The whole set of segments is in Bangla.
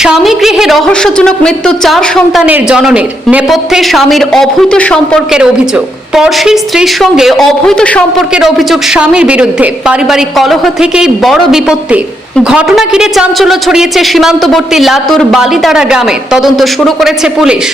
স্বামী গৃহে রহস্যজনক মৃত্যু চার সন্তানের জননের, নেপথ্যে স্বামীর অবৈধ সম্পর্কের অভিযোগ। পরশীর স্ত্রীর সঙ্গে অবৈধ সম্পর্কের অভিযোগ স্বামীর বিরুদ্ধে পারিবারিক কলহ থেকেই বড় বিপত্তি। ঘটনা ঘিরে চাঞ্চল্য ছড়িয়েছে সীমান্তবর্তী লাতুর বালিদারা গ্রামে। তদন্ত শুরু করেছে পুলিশ।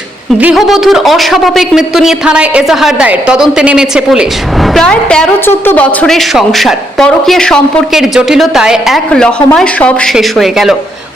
গৃহবধূর অস্বাভাবিক মৃত্যু নিয়ে থানায় এজাহার দায়ের। তদন্তে নেমেছে পুলিশ। প্রায় তেরো চোদ্দ বছরের সংসার। পরকীয় সম্পর্কের জটিলতায় এক লহমায় সব শেষ হয়ে গেল।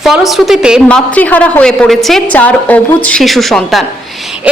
ফলশ্রুতিতে মাতৃহারা হয়ে পড়েছে চার অবুধ শিশু সন্তান।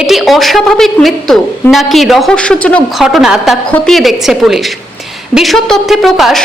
এটি অস্বাভাবিক মৃত্যু নাকি রহস্যজনক ঘটনা তা খতিয়ে দেখছে পুলিশ। বিশদ তথ্যে প্রকাশ,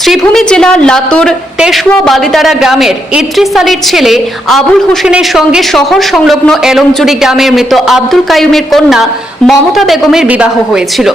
শ্রীভূমি জেলার লাতুর তেশওয়া বালিতারা গ্রামের ইদ্রিস আলীর ছেলে আবুল হোসেনের সঙ্গে শহর সংলগ্ন এলমজুড়ি গ্রামের মৃত আব্দুল কাইমের কন্যা মমতা বেগমের বিবাহ হয়েছিল।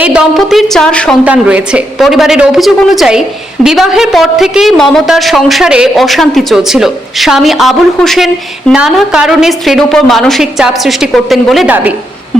এই দম্পতির চার সন্তান রয়েছে। পরিবারের অভিযোগ অনুযায়ী বিবাহের পর থেকেই মমতার সংসারে অশান্তি চলছিল। স্বামী আবুল হোসেন নানা কারণে স্ত্রীর উপর মানসিক চাপ সৃষ্টি করতেন বলে দাবি।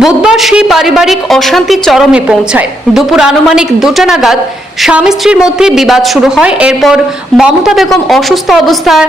বুধবার সেই পারিবারিক অশান্তি চরমে পৌঁছায়। দুপুর আনুমানিক দুটা নাগাদ স্বামী স্ত্রীর মধ্যে বিবাদ শুরু হয়। এরপর মমতা বেগম অসুস্থ অবস্থায়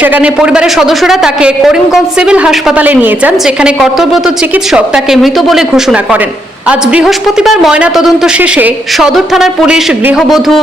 সেখানে পরিবারের সদস্যরা তাকে করিমগঞ্জ সিভিল হাসপাতালে নিয়ে যান, যেখানে কর্তব্যরত চিকিৎসক তাকে মৃত বলে ঘোষণা করেন। আজ বৃহস্পতিবার ময়না তদন্ত শেষে সদর থানার পুলিশ গৃহবধূ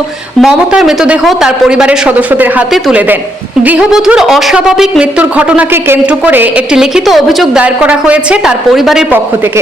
মমতার মৃতদেহ তার পরিবারের সদস্যদের হাতে তুলে দেন। গৃহবধূর অস্বাভাবিক মৃত্যুর ঘটনাকে কেন্দ্র করে একটি লিখিত অভিযোগ দায়ের করা হয়েছে তার পরিবারের পক্ষ থেকে।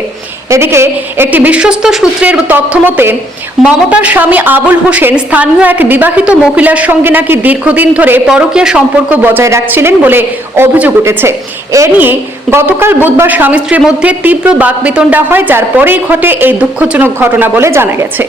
এদিকে একটি বিশ্বস্ত সূত্রের তথ্য মতে মমতার স্বামী আবুল হোসেন স্থানীয় এক বিবাহিত মহিলার সঙ্গে নাকি দীর্ঘদিন ধরে পরকীয়া সম্পর্ক বজায় রাখছিলেন বলে অভিযোগ উঠেছে। এ নিয়ে গতকাল বুধবার স্বামী স্ত্রীর মধ্যে তীব্র বাকবিতণ্ডা হয় যার পরেই ঘটে এই দুঃখজনক ঘটনা বলে জানা গেছে।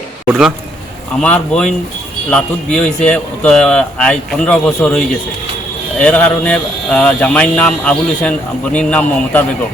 আমার বোন লাতুত বিয়ে হয়েছে তো আজ পনেরো বছর হয়ে গেছে। এর কারণে আহ, জামাইর নাম আবুল হোসেন বোনির নাম মমতা বেগম।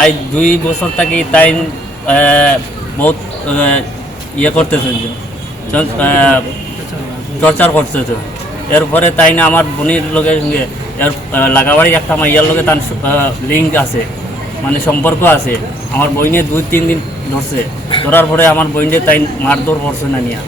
আজ দুই বছর থেকে তাই বহুত ইয়ে করতেছে চর্চার করতেছে। এরপরে তাই না আমার বোনের লোকের সঙ্গে, এর লাগাবাড়ি একটা মাইয়ার লোকে তার লিঙ্ক আছে মানে সম্পর্ক আছে। আমার বইনে দুই, তিন দিন ধরছে। ধরার পরে আমার বইনে তাই মারধর করছে না নিয়া।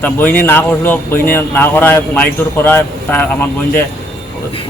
তা বইনে না করল বইনে না করায়, মারধর করায়, তা আমার বইনে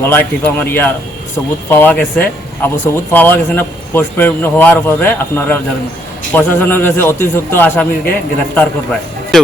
গলায় টিপা আমার ইয়া সবুত পাওয়া গেছে। আবার সবুত পাওয়া গেছে না পোস্টপেড হওয়ার পরে আপনারা জানেন প্রশাসনের কাছে অতি সত্য আসামিকে গ্রেফতার করবে।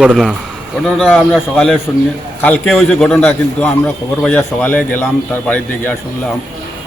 ঘটনা? ঘটনাটা আমরা সকালে শুনি কালকে হয়েছে ঘটনাটা কিন্তু আমরা খবর পাইয়া সকালে গেলাম তার বাড়িতে গিয়া শুনলাম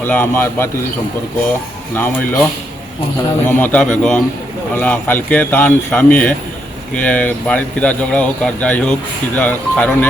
ওলা আমার বাতুরি সম্পর্ক নাম হইল মমতা বেগম। ওলা কালকে তার স্বামী বাড়ির কিতা ঝগড়া হোক আর যাই হোক কিতা কারণে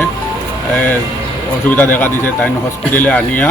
অসুবিধা দেখা দিছে, তাই হসপিটালে আনিয়া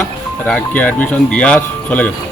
রাখিয়া অ্যাডমিশন দিয়া চলে গেছে।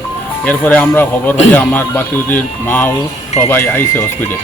এরপরে আমরা খবর পাইয়া আমার বাতুরির মাও সবাই আইছে হসপিটালে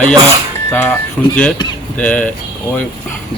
আইয়া তা শুনছে যে ওই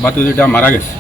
বাতুরিটা মারা গেছে।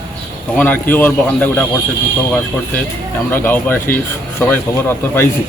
তখন আর কী করব, কান্দাকুটা করছে, দুঃখ প্রকাশ করছে। আমরা গাঁওবাসী সবাই খবর পত্র পাইছি।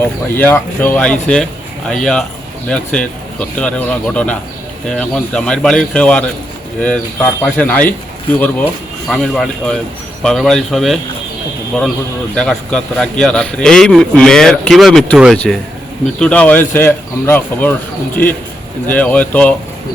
ও ইয়া সব আইছে, আইয়া দেখছে সত্যিকারের ওরা ঘটনা। এখন জামাইয়ের বাড়ির কেউ আর তার পাশে নাই, কী করব? স্বামীর বাড়ি ওই বাবার বাড়ির সবে বরণ দেখা সুখাত রাখিয়া রাত্রে এই মেয়ের কীভাবে মৃত্যু হয়েছে? মৃত্যুটা হয়েছে আমরা খবর শুনছি যে হয়তো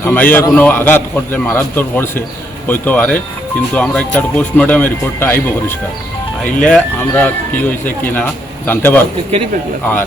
আমাইয়ে কোনো আঘাত করছে মারাত্মক করছে হইতে পারে কিন্তু আমরা একটা পোস্টমর্টমের রিপোর্টটা আইব পরিষ্কার। আইলে আমরা কি হয়েছে কি না জানতে পারব। আর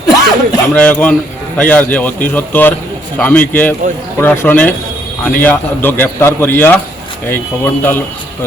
আমরা এখন তাই আর যে অতি সত্তর স্বামীকে প্রশাসনে আনিয়া গ্রেপ্তার করিয়া এই খবরটা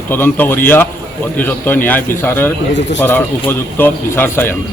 তদন্ত করিয়া অতি সত্তর ন্যায় বিচারের করার উপযুক্ত বিচার চাই আমরা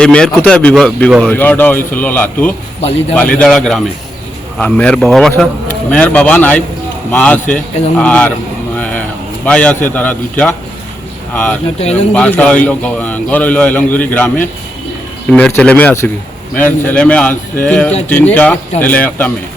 এই মেয়ের কোথায় বিবাহ বিবাহটা হয়েছিল লাতু বালিদাড়া গ্রামে আর মেয়ের বাবা বাসা মেয়ের বাবা নাই মা আছে আর ভাই আছে তারা দুইটা আর বাসা হইল ঘর হইল এলংজুরি গ্রামে মেয়ের ছেলে মেয়ে আছে কি? মেয়ের ছেলে মেয়ে আছে তিনটা ছেলে একটা মেয়ে।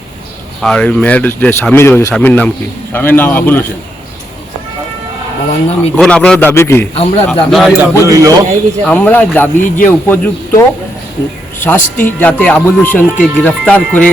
আর এই মেয়ের যে স্বামী রয়েছে স্বামীর নাম কি? স্বামীর নাম আবুল হোসেন। বাবার নাম এখন আপনাদের দাবি কি? আমরা দাবি যে উপযুক্ত- আমরা দাবি যে উপযুক্ত শাস্তি যাতে আবুল হোসেনকে গ্রেফতার করে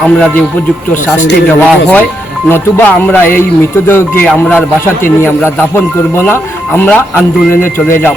আমরা যে উপযুক্ত শাস্তি দেওয়া হয় নতুবা আমরা এই মৃতদেহকে আমরা আর বাসাতে নিয়ে আমরা দাফন করব না আমরা আন্দোলনে চলে যাব।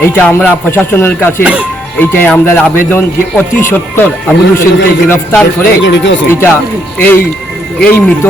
এইটা আমরা প্রশাসনের কাছে এইটাই আমাদের আবেদন যে অতি সত্তর আবুল হোসেনকে গ্রেফতার করে এটা এই এই মৃত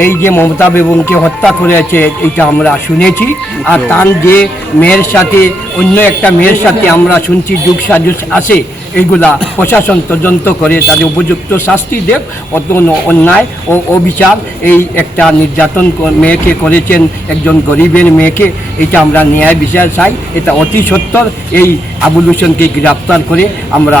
এই যে মমতা বেগমকে হত্যা করেছে, এইটা আমরা শুনেছি। আর তার যে মেয়ের সাথে, অন্য একটা মেয়ের সাথে আমরা শুনছি, যুগ সাজুস আছে এইগুলা প্রশাসন তদন্ত করে তাদের উপযুক্ত শাস্তি দেব অত অন্যায় ও অবিচার এই একটা নির্যাতন মেয়েকে করেছেন একজন গরিবের মেয়েকে, এটা আমরা ন্যায় বিচার চাই, এটা অতি সত্তর। এই আবুল হোসেনকে গ্রেপ্তার করে আমরা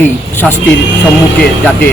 এই শাস্তির সম্মুখে যাতে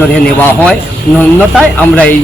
ধরে নেওয়া হয়। অন্যথায় আমরা এই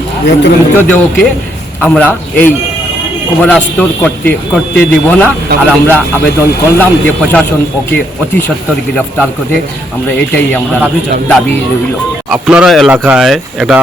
মৃতদেহকে আমরা এই কবরাস্তর করতে করতে দেব না। আর আমরা আবেদন করলাম যে প্রশাসন ওকে অতি সত্তর গ্রেফতার করে আমরা এটাই আমরা দাবি রইল। আপনারা এলাকায় একটা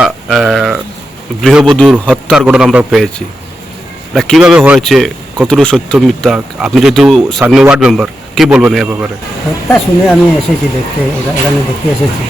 গৃহবধূর হত্যার ঘটনা আমরা পেয়েছি। এটা কীভাবে হয়েছে? কতটুকু সত্য মিথ্যা? আপনি যেহেতু স্থানীয় ওয়ার্ড মেম্বার কে বলবেন এ ব্যাপারে? হত্যা শুনে আমি এসেছি দেখতে এখানে দেখতে এসেছি।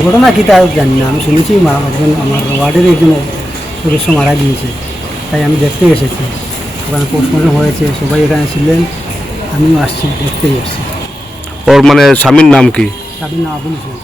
ঘটনা কী তা জানি না। আমি শুনেছি মা একজন আমার ওয়ার্ডের একজন সদস্য মারা গিয়েছে। তাই আমি দেখতে এসেছি। ওখানে পোস্টমর্টম হয়েছে সবাই এখানে ছিলেন। আমিও আসছি দেখতেই এসেছি ওর মানে স্বামীর নাম কি? তাদের নাম আবুল হোসেন।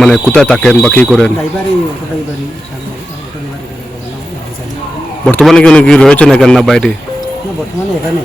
মানে কোথায় থাকেন বা কী করেন? বর্তমানে কি উনি কি রয়েছেন এখানে না বাইরে? না বর্তমানে এখানে।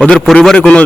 ওদের পরিবারে কোনো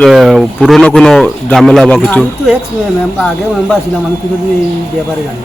পুরনো কোনো ঝামেলা বা কিছু? আমি তো এক্স মেম্বার মেম্বার ছিলাম আমি কিছু এই ব্যাপারে জানি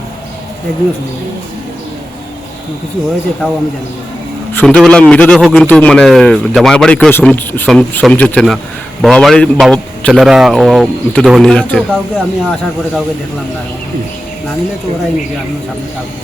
একদিনও শুনি কিছু হয়েছে তাও আমি জানি শুনতে পেলাম মৃতদেহ কিন্তু মানে জামাই বাড়ি কেউ সম- সম- সমঝেছে না। বাবা বাড়ির বাবা ছেলেরা ও মৃতদেহ নিয়ে যাচ্ছে। কাউকে আমি আশা করে কাউকে দেখলাম না। না নিলে তো ওরাই নিবে আমিও সামনে কাউকে